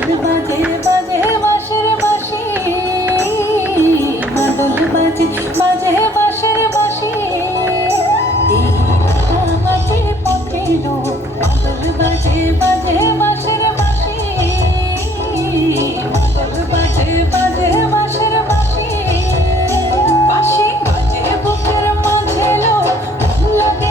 Oh,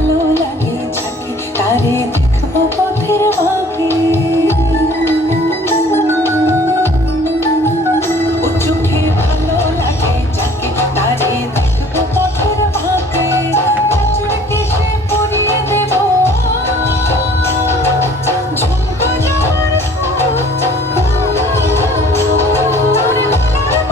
ভালো লাগে যাকে তারে দেখব পথের বাঁকে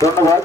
ধন্যবাদ